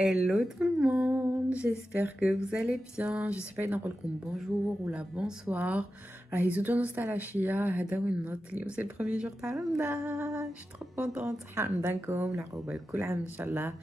Hello tout le monde, j'espère que vous allez bien. Je sais pas إذا نقول لكم bonjour ولا bonsoir. راهي زوج ونص تاع العشية هذا وين نوض اليوم سي البروميي جور تاع رمضان شي ترو كونطونت رمضانكم العقوبة كل عام ان شاء الله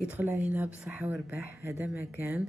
يدخل علينا بالصحة والربح هذا ما كان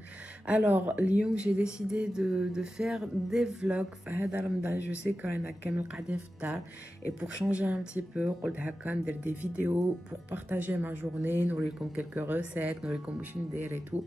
الوغ اليوم جي ديسيدي دو دو فير دي فلوغ في هذا رمضان جو سي كاينة كامل قاعدين في الدار اي بور شونجي ان بتي بو قلت هكا ندير دي فيديو بور بارطاجي ما جورني نوريكم كيلكو ريسيت نوريكم واش ندير اي تو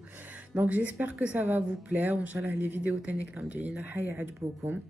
دونك جيسبر كو سا فا فو بلير وان شاء الله لي فيديو تاني كلام جايين حيعجبوكم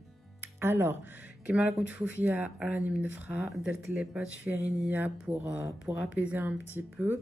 الوغ كيما راكم تشوفوا فيا راني منفخه درت لي باتش في عينيا بور بور ابيزي ان بتي بو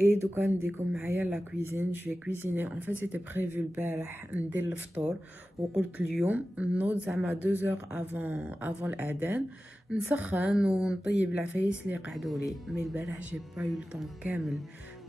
اي دوكا نديكم معايا لا كويزين جو كويزيني ان فيت سيتي بريفو البارح ندير الفطور وقلت اليوم نوض زعما دو زور افون افون الاذان نسخن ونطيب العفايس اللي قعدوا لي مي البارح جي با يو طون كامل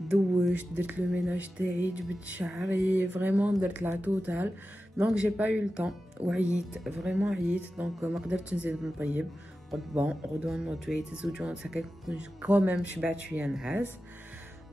دوشت درت لو ميناج تاعي جبت شعري فريمون درت لا توتال دونك جي با يو طون وعييت فريمون عييت دونك ما قدرتش نزيد نطيب قلت بون غدوه نوض شويه زوج ونص هكا كون كوميم شبعت شويه نعاس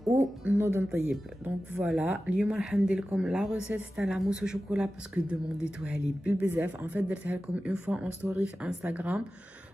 ونوض نطيب دونك فوالا اليوم راح ندير لكم لا روسيت تاع لا موس شوكولا باسكو دومونديتوها لي بالبزاف ان فيت درتها لكم اون فوا اون ستوري في انستغرام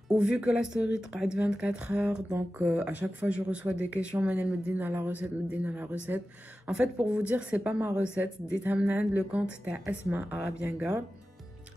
Ou vu que la story تقعد 24 heures, donc euh, à chaque fois je reçois des questions, Manel me dit la recette, me dit la recette. En fait, pour vous dire, c'est pas ma recette. Dites le compte تاع Asma Arabian Girl.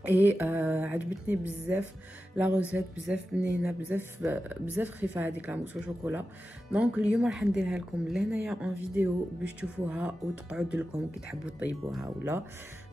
Et euh, عجبتني بزاف la recette بزاف بنينه بزاف بزاف خفيفة هذيك la mousse chocolat donc اليوم راح نديرها لكم لهنايا en vidéo باش تشوفوها وتقعد لكم كي تحبوا تطيبوها ولا.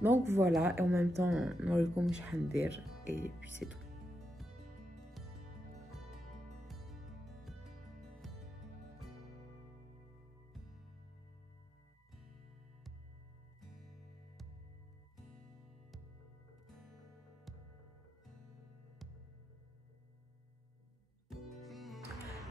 donc voilà, au même temps نوريكم واش حندير et puis c'est tout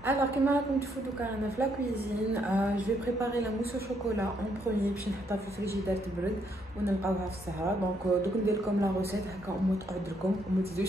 Alors, que la cuisine euh, Je vais préparer la mousse au chocolat en premier, puis je vais mettre le frigidaire de brûle, et je vais mettre le Donc, je vais vous donner la recette, je vais vous montrer comment vous allez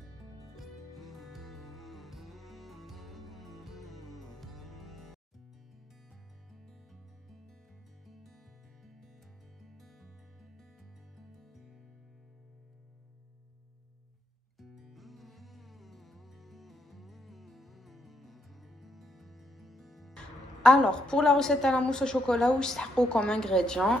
Alors, pour la recette à la mousse au chocolat, vous avez comme ingrédient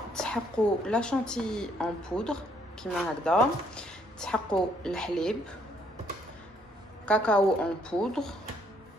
la chantilly en poudre, qui m'a le halib, cacao en poudre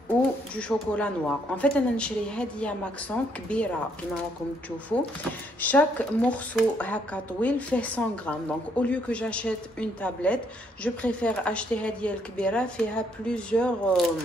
ou du chocolat noir. En fait, on a هذه maxon كبيرة كما راكم تشوفوا. Chaque morceau هكا طويل fait 100 grammes. Donc, au lieu que j'achète une tablette, je préfère acheter هذه الكبيرة فيها plusieurs euh,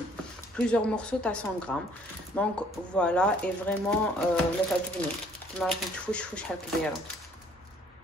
plusieurs morceaux, tu as 100 grammes. Donc voilà, et vraiment, euh, la tadouni. Tu m'as fait fouche.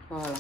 Voilà.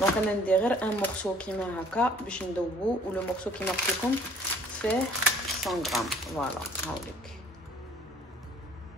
Donc on a derrière un morceau qui m'a 100 grammes. Voilà,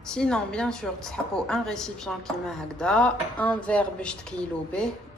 Sinon, bien sûr, tu as un récipient qui m'a un verre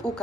ou.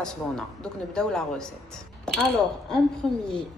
Donc nous avons la recette. Alors, en premier,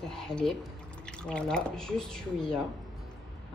de. حليب فوالا جوست شويه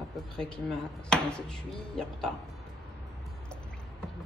ابوبخي كيما هكا نزيد شويه قطع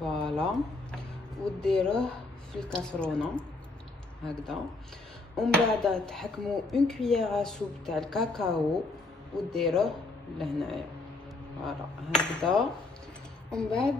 فوالا وديروه في الكاسرونه هكذا ومن بعد تحكموا اون كويير سوب تاع الكاكاو وديروه لهنايا فوالا هكذا ومن بعد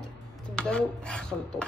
تبداو تخلطوا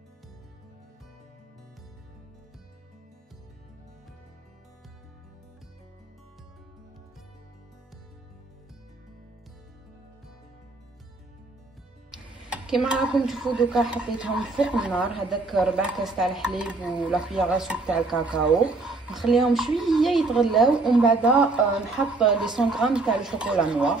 كيما راكم تشوفوا دوكا حطيتهم فوق النار هذاك ربع كاس تاع الحليب ولا cuillère à soupe تاع الكاكاو. نخليهم شوية يتغلاو ومن بعد آه، نحط لي 100 غرام تاع ال chocolat noir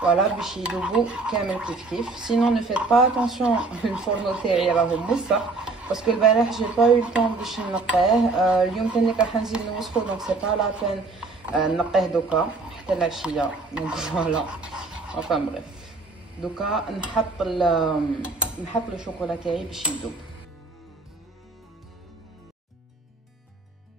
voilà باش يذوبوا كامل كيف كيف. sinon ne faites pas attention الفورنو تاعي راهو موسخ parce que البارح j'ai pas eu le temps باش نقيه. آه، اليوم تاني راح نزيد نوسخو donc c'est pas la peine نقيه دوكا. حتى العشية. donc voilà enfin bref. دوكا نحط نحط الشوكولا تاعي باش يذوب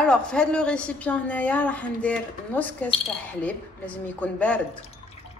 Alors في هذا le récipient هنايا راح ندير نص كاس تاع حليب لازم يكون بارد.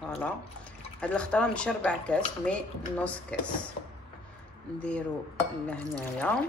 voilà هاد الخطرة مش ربع كاس mais نص كاس. نديرو لهنايا.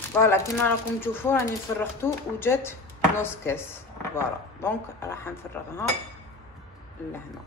فوالا كيما راكم تشوفوا راني فرغتو وجات نص كاس voilà donc راح نفرغها لهنا.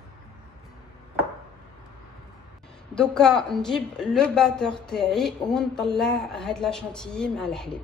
دوكا نجيب le batteur تاعي ونطلع هاد la chantilly مع الحليب.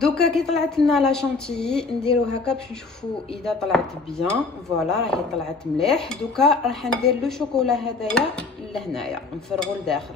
دوكا كي طلعت لنا la chantilly نديرو هكا باش نشوفو إذا طلعت bien. voilà راهي طلعت مليح. دوكا راح ندير le chocolat هدايا لهنايا نفرغو لداخل.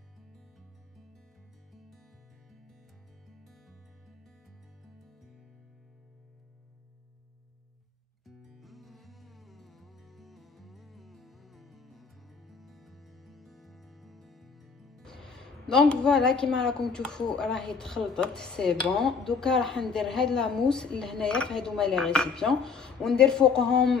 donc voilà كيما راكم تشوفوا راهي تخلطت c'est bon دوكا راح ندير هاد la mousse لهنايا في هادوما les récipients وندير فوقهم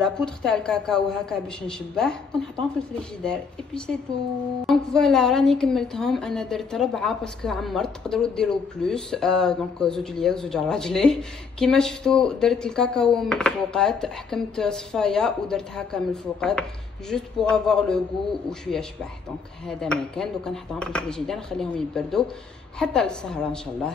la poudre تاع الكاكاو هكا باش نشبح ونحطهم في ال frigidaire et puis c'est tout donc voilà راني كملتهم أنا درت ربعه parce que عمرت تقدروا ديروا plus دونك زوج ليا وزوج على راجلي كيما شفتوا درت الكاكاو من الفوقات حكمت صفايه ودرت هكا من الفوقات juste pour avoir le goût وشويه شبح donc هذا ما كان دوكا نحطهم في الفريجيدير. نخليهم يبردوا حتى للسهرة إن شاء الله.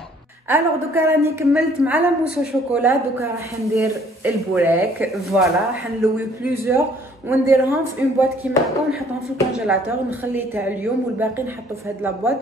Alors دوكا راني كملت مع la mousse chocolat. دوكا راح ندير البوراك voilà راح نلوي plusieurs ونديرهم في une boîte كيما هكا ونحطهم في ال congélateur ونخلي تاع اليوم. والباقي نحطو في هاد la boîte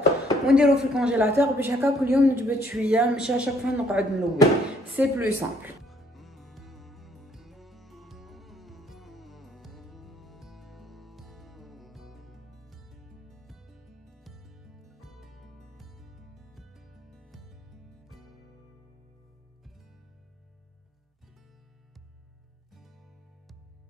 ونديرو في ال congélateur باش هكا كل يوم نجبد شوية. ماشي chaque fois نقعد نلوي. c'est plus simple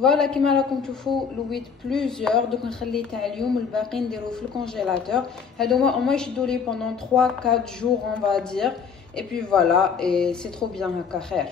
فوالا كيما راكم تشوفوا لويت بلوزيور دوك نخلي تاع اليوم الباقي نديرو في الكونجيلاتور هادوما او موان يشدو لي بوندون 3 4 جور اون فا دير اي بي فوالا اي سي ترو بيان هكا خير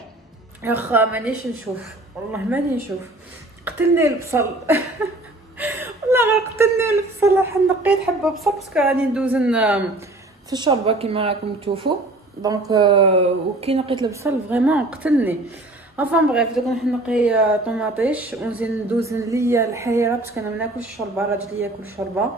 اخا مانيش نشوف والله ماني نشوف قتلني البصل والله غير قتلني البصل راح نقيت حبه بصل باسكو راني ندوزن في الشوربه كيما راكم تشوفوا دونك وكي نقيت البصل فريمون قتلني افان بغيف دوك راح نقي طوماطيش ونزيد ندوزن ليا الحريره parce que أنا ما الشوربه راجلي ياكل الشوربه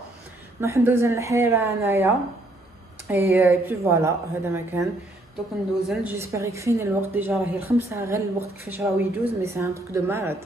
نروح ندوزن الحريره انايا et puis voilà هذا ما كان دوك ندوزن j'espère يكفيني الوقت déjà راهي الخمسه غير الوقت كيفاش راهو يدوز mais c'est un de malade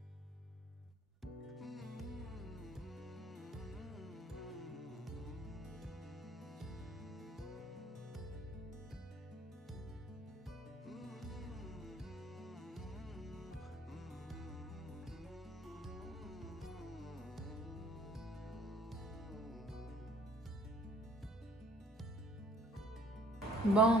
Bon,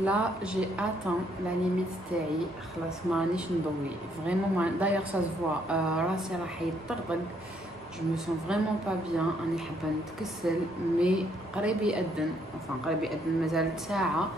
là j'ai atteint la limite تاعي خلاص ما رانيش نضوي. Vraiment ما se voit. Euh, راسي راح يطرطق je me sens vraiment pas bien. راني حابة نتكسل. mais قريب يأذن. Enfin قريب يأذن. مازال ساعة.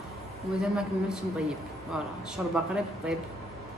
ومازال ما كملتش نطيب voilà الشوربه قريب طيب.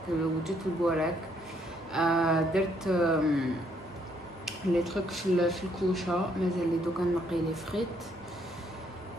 وجدت البوراك آه درت les trucs في الكوشة. مازال لي دوكا نقي les frites.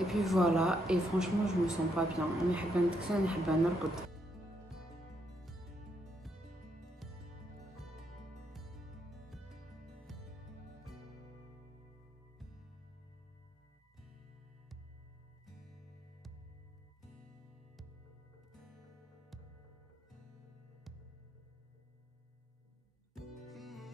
Et puis voilà, et franchement, je me sens pas bien.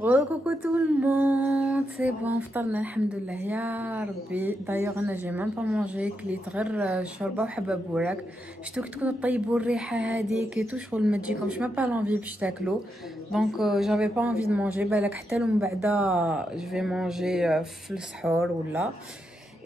On est coucou tout le monde c'est bon فطرنا الحمد لله يا ربي دايوغ أنا j'ai même pas mangé كليت غير الشوربه وحبه بوراك شتو تكونوا طيبوا الريحه هذيك تو شغل ما تجيكمش ما pas l'envie باش تاكلوا donc j'avais pas envie de manger بالك حتى لو من بعدا je vais manger في السحور ولا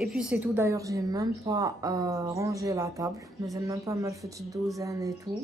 et puis c'est tout d'ailleurs j'ai même pas rangé la table مازال même pas رفدت الدوزان et tout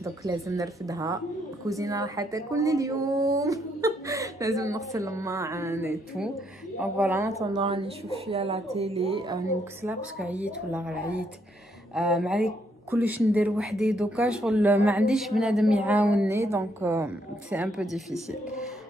donc لازم نرفدها. الكوزينة راح تاكل اليوم. لازم نغسل الماعن et tout voilà أنا راني نشوف شوية la télé راني مكسله parce que عييت ولا غير عييت كلش ندير وحدي دوكا. شغل ما عنديش بنادم يعاونني donc c'est un peu difficile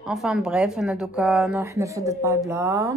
enfin bref أنا دوكا راح نرفد الطابلة.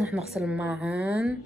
راح نغسل الماعن.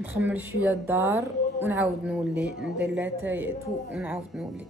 نخمر شوية الدار ونعاود نولي. ندير لاتاي ونعاود نولي.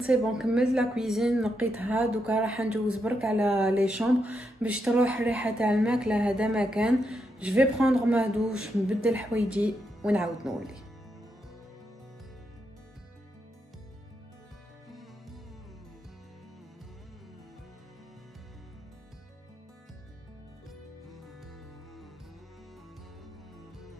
c'est bon كملت la cuisine نقيتها دوكا راح نجوز برك على les chambres باش تروح الريحة تاع الماكله هذا مكان je vais prendre ma douche نبدل حوايجي ونعاود نولي.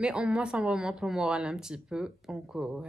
Mais au moins, ça me remonte le moral un petit peu. Donc, euh,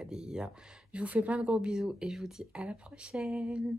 je vous fais plein de gros bisous et je vous dis à la prochaine.